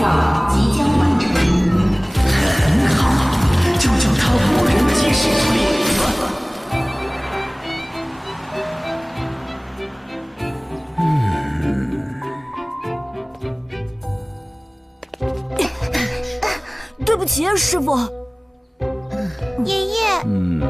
造即将完成。很好，就叫它无人机使出力子。对不起，师傅。爷爷，嗯，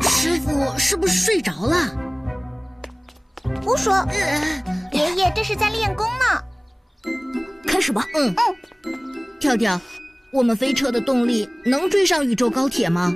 师傅是不是睡着了？胡说！爷爷这是在练功呢。开始吧。嗯嗯。跳跳，我们飞车的动力能追上宇宙高铁吗？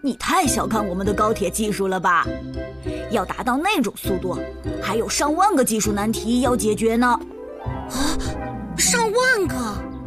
你太小看我们的高铁技术了吧？要达到那种速度，还有上万个技术难题要解决呢。啊，上万个！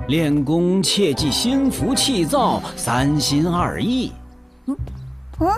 练功切忌心浮气躁，三心二意。嗯嗯，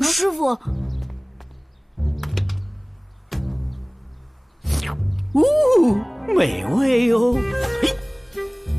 师傅。呜，美味哟！嘿，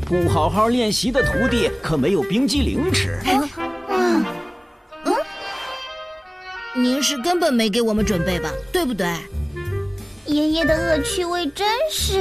不好好练习的徒弟可没有冰激凌吃。嗯嗯，您是根本没给我们准备吧？对不对？爷爷的恶趣味真是……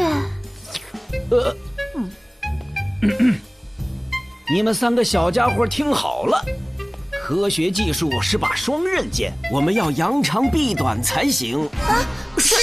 呃。你们三个小家伙听好了，科学技术是把双刃剑，我们要扬长避短才行。啊，是。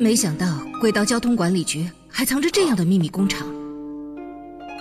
没想到轨道交通管理局还藏着这样的秘密工厂。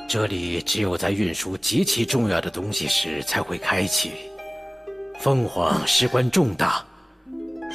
这里只有在运输极其重要的东西时才会开启。凤凰事关重大。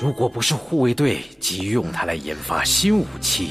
如果不是护卫队急于用它来研发新武器，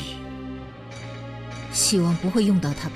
希望不会用到它吧。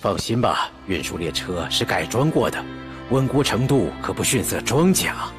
放心吧，运输列车是改装过的，稳固程度可不逊色装甲。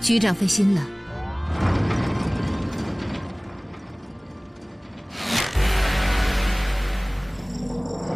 局长费心了。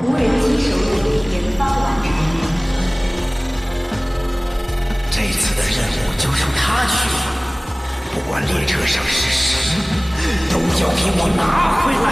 无人机手臂研发完成。这次的任务就由他去了，不管列车上是什么，都要给我拿回来。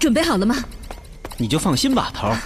准备好了吗？你就放心吧，头儿。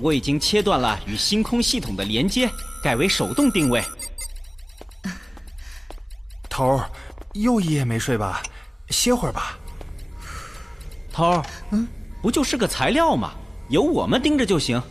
我已经切断了与星空系统的连接，改为手动定位。头儿，又一夜没睡吧？歇会儿吧。头儿，嗯，不就是个材料吗？有我们盯着就行。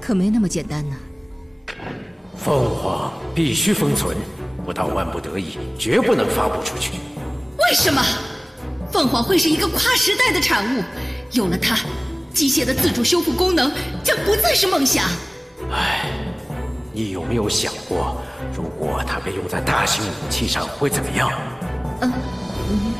可没那么简单呢。凤凰必须封存，不到万不得已，绝不能发布出去。为什么？凤凰会是一个跨时代的产物，有了它，机械的自主修复功能将不再是梦想。唉，你有没有想过，如果它被用在大型武器上会怎么样？嗯嗯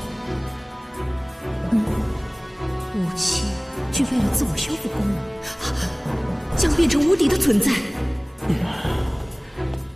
嗯，武器具备了自我修复功能，将变成无敌的存在。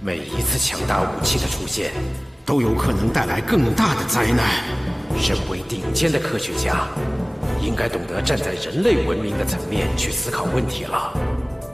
每一次强大武器的出现，都有可能带来更大的灾难。身为顶尖的科学家，应该懂得站在人类文明的层面去思考问题了。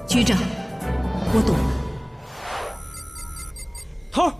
局长，我懂了。头儿，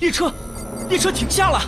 列车，列车停下了。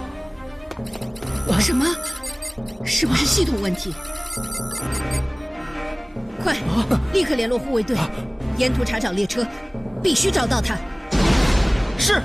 什么？是不是系统问题？快，立刻联络护卫队，沿途查找列车，必须找到他。是。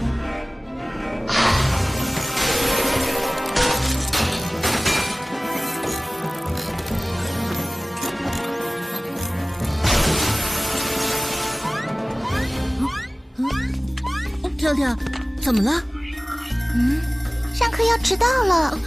跳跳，怎么了？嗯，上课要迟到了。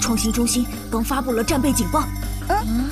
创新中心刚发布了战备警报。嗯，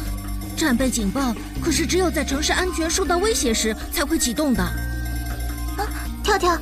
战备警报可是只有在城市安全受到威胁时才会启动的。啊，跳跳，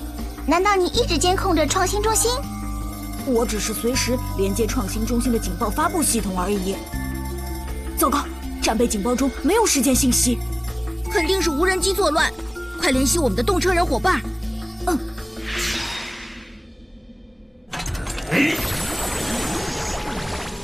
难道你一直监控着创新中心？我只是随时连接创新中心的警报发布系统而已。糟糕，战备警报中没有时间信息，肯定是无人机作乱。快联系我们的动车人伙伴！嗯，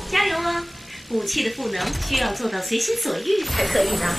加油啊！武器的赋能需要做到随心所欲才可以呢。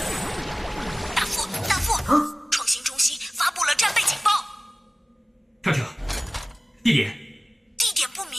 大副，大副，创新中心发布了战备警报。跳跳，地点？地点不明。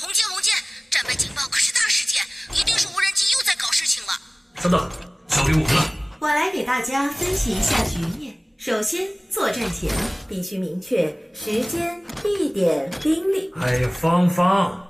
红箭，红箭，战备警报可是大事件，一定是无人机又在搞事情了。等等，交给我们了。我来给大家分析一下局面。首先，作战前必须明确时间、地点、兵力。哎呀，芳芳，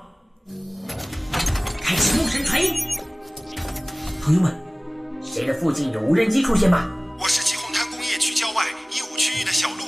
开启木神传音。朋友们，谁的附近有无人机出现吗？我是吉红滩工业区郊外一五区域的小路，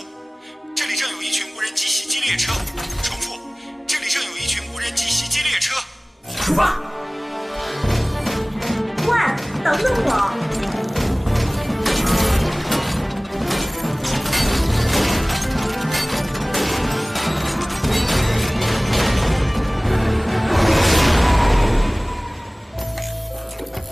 这里正有一群无人机袭击列车。重复，这里正有一群无人机袭击列车。出发！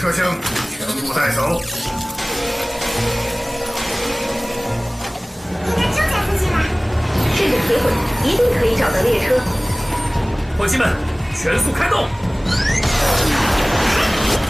车厢，全部带走。应该就在附近吧？顺着铁轨，一定可以找到列车。伙计们，全速开动！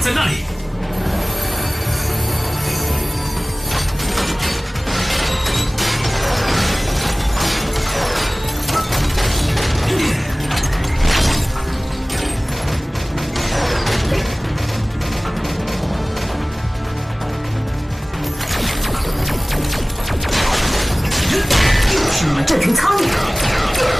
在那里。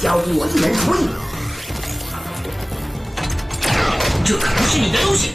交给我一人处理。这可不是你的东西！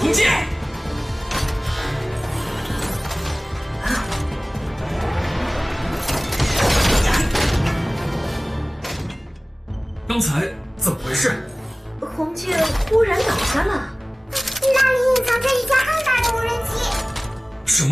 红气！刚才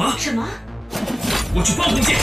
么？什么？我去帮红箭！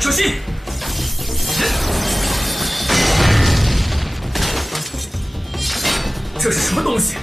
小心！这是什么东西？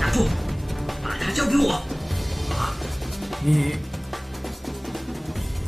打住！把它交给我！你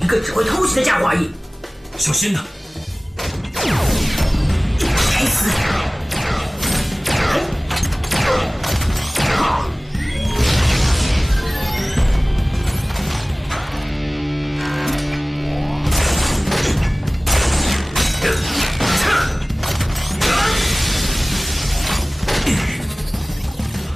一个只会偷袭的家伙而已。小心呐！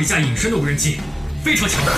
一架隐身的无人机，非常强大。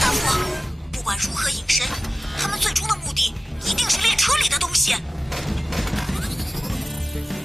大副，不管如何隐身，他们最终的目的一定是列车里的东西。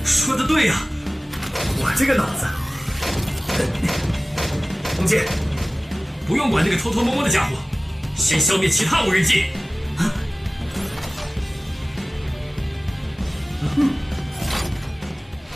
说的对呀、我这个脑子。红姐，不用管那个偷偷摸摸的家伙，先消灭其他无人机。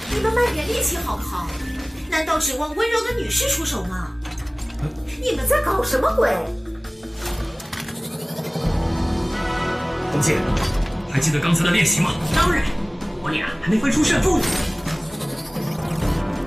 你们卖点力气好不好？难道指望温柔的女士出手吗？你们在搞什么鬼？红姐，还记得刚才的练习吗？当然，我俩还没分出胜负呢。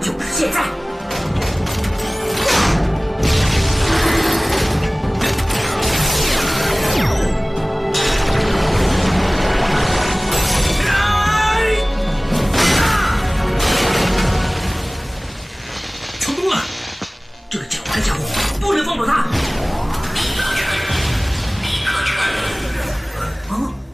就是现在！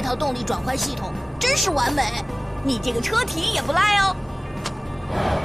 这这套动力转换系统真是完美。你这个车体也不赖哦。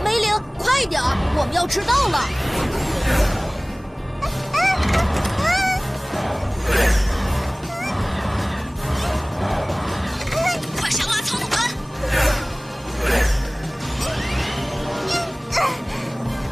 梅玲，快点儿，我们要迟到了。快上拉操纵杆！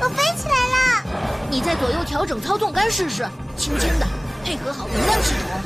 我飞起来了。你在左右调整操纵杆试试，轻轻的，配合好能量系统。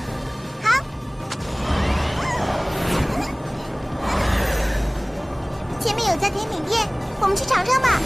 前面有家甜品店，我们去尝尝吧。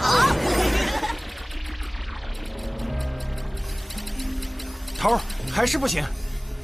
好。头儿还是不行，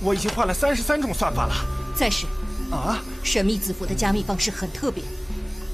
我已经换了三十三种算法了。再试。啊！神秘字符的加密方式很特别，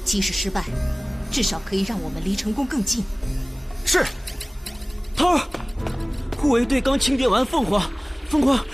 即使失败，至少可以让我们离成功更近。是。头儿，护卫队刚清点完凤凰，凤凰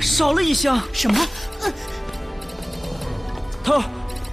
少了一箱。什么？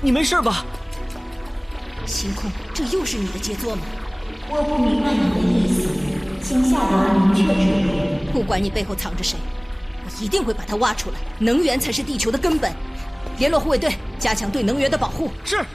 你没事吧？星空，这又是你的杰作吗？我不明白你的意思，请下达明确指令。不管你背后藏着谁，我一定会把它挖出来。能源才是地球的根本。联络护卫队，加强对能源的保护。是。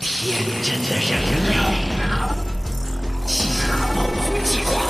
天真的人类，计划暴风计划，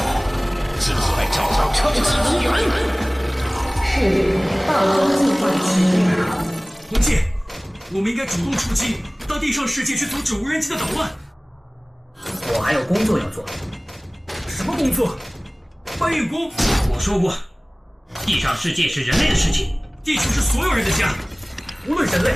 尽快找到超级能源。是，暴风计划启动。红剑，我们应该主动出击，到地上世界去阻止无人机的捣乱。我还有工作要做。什么工作？搬运工。我说过，地上世界是人类的事情，地球是所有人的家，无论人类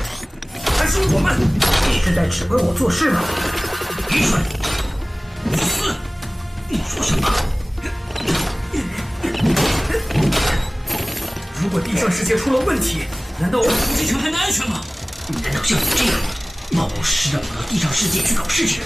还是我们。你是在指挥我做事吗？愚蠢！你死！你说什么？如果地上世界出了问题，难道我们伏击城还能安全吗？难道像你这样冒失的跑到地上世界去搞事情，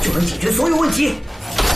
就能解决所有问题？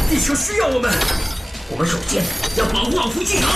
地球需要我们，我们首先要保护好伏击城。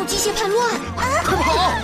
共机械叛乱！快跑！啊，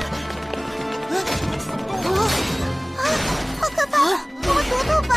啊好可怕！我们躲躲吧。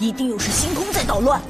一定又是星空在捣乱。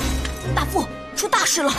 大副，出大事了！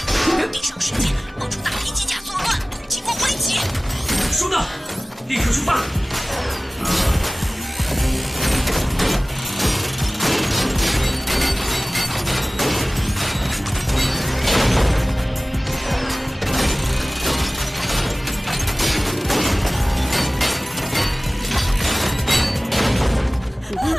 地上世界冒出大批机甲作乱，情况危急。收到，立刻出发。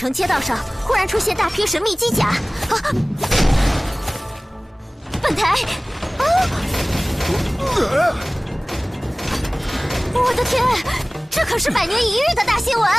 城街道上忽然出现大批神秘机甲。啊！本台！啊！我的天，这可是百年一遇的大新闻！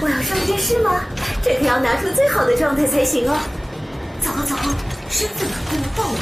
我要上电视吗？这可要拿出最好的状态才行哦。走了走了，身份可不能暴露。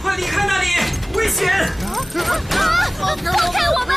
快离开那里，危险！啊！放开我们！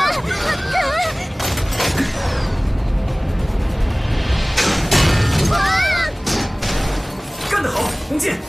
干得好，红剑！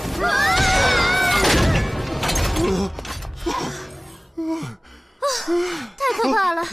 太可怕了！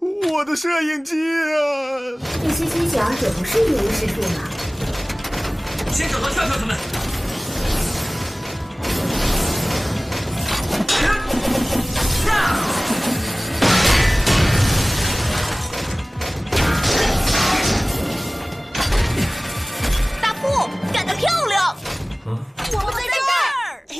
我的摄影机啊！这些机甲也不是一无是处嘛。先找到跳跳他们。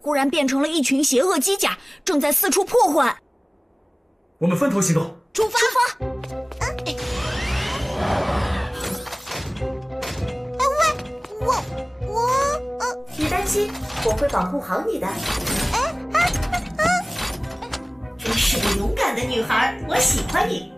忽然变成了一群邪恶机甲，正在四处破坏。我们分头行动，出发！出发！哎，喂，我我呃，别担心，我会保护好你的。哎啊啊！真是个勇敢的女孩，我喜欢你。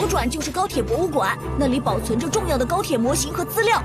左转就是高铁博物馆，那里保存着重要的高铁模型和资料，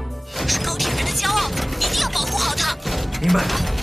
是高铁人的骄傲，一定要保护好它。明白。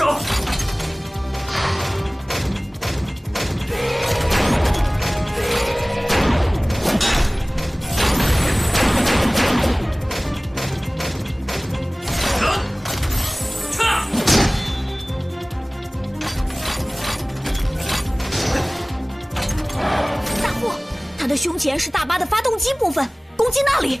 前是大巴的发动机部分，攻击那里。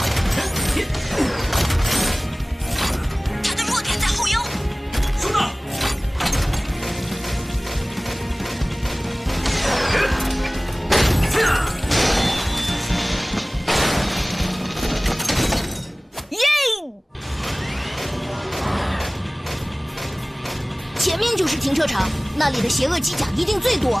里的邪恶机甲一定最多。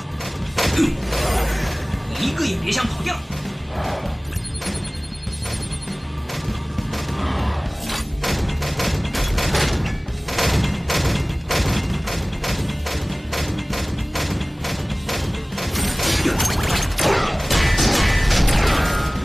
一个也别想跑掉！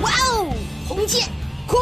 哇哦，红箭，酷！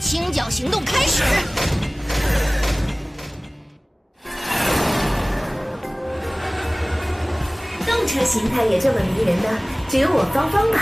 清剿行动开始。形态也这么迷人的，只有我芳芳了。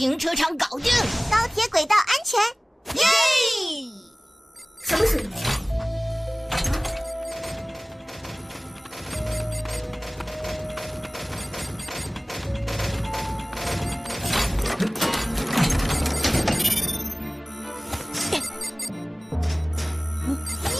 停车场搞定，高铁轨道安全，耶！什么声音？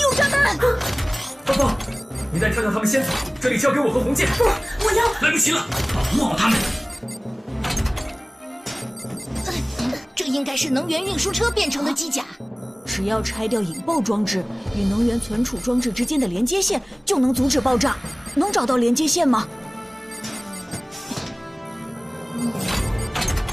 右站们！芳芳，你带跳跳他们先走，这里交给我和红箭。不，我要来不及了，保护好他们。是能源运输车变成的机甲。只要拆掉引爆装置与能源存储装置之间的连接线，就能阻止爆炸。能找到连接线吗？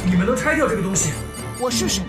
你们能拆掉这个东西？我试试。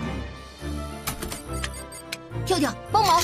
跳跳，帮忙！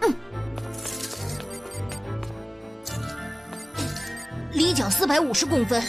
嗯离脚四百五十公分，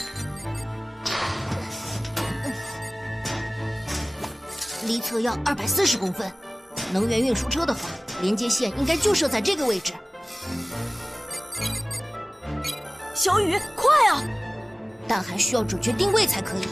离侧要二百四十公分。能源运输车的话，连接线应该就设在这个位置。小雨，快啊！但还需要准确定位才可以。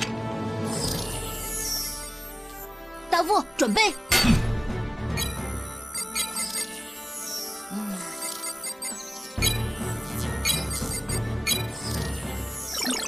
大副，准备。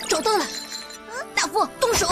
找到了，大副，动手！